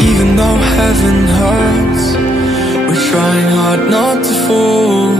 Even though heaven hurts We're trying hard not to fall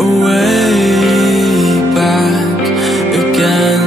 away back again.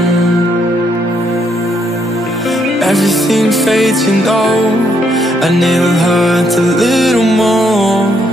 Everything fades, you know And it'll hurt a little more.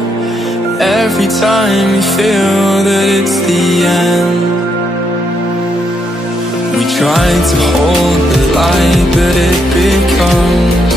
Every time you feel that it's the end. We try to hold the light, but it becomes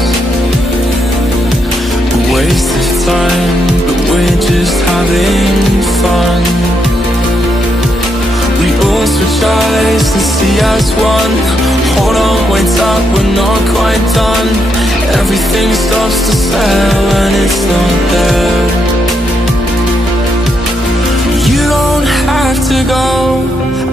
having fun. We all switch eyes and see as one. Hold on, wait up, we're not quite done. Everything starts to sell and it's not there. You don't have to go,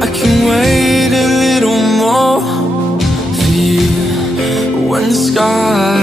I can wait a little more for you when the sky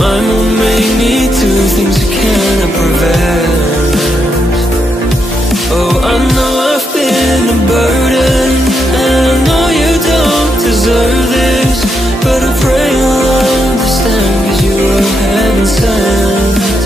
My will make me do things I cannot prevent. Oh, I know I've been a burden, and I know you don't deserve this. But I pray you'll understand, cause you are heaven sent.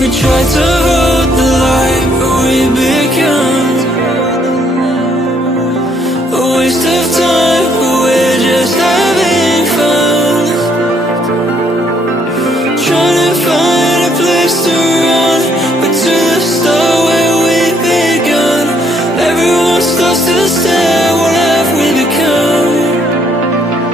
We tried to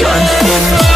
the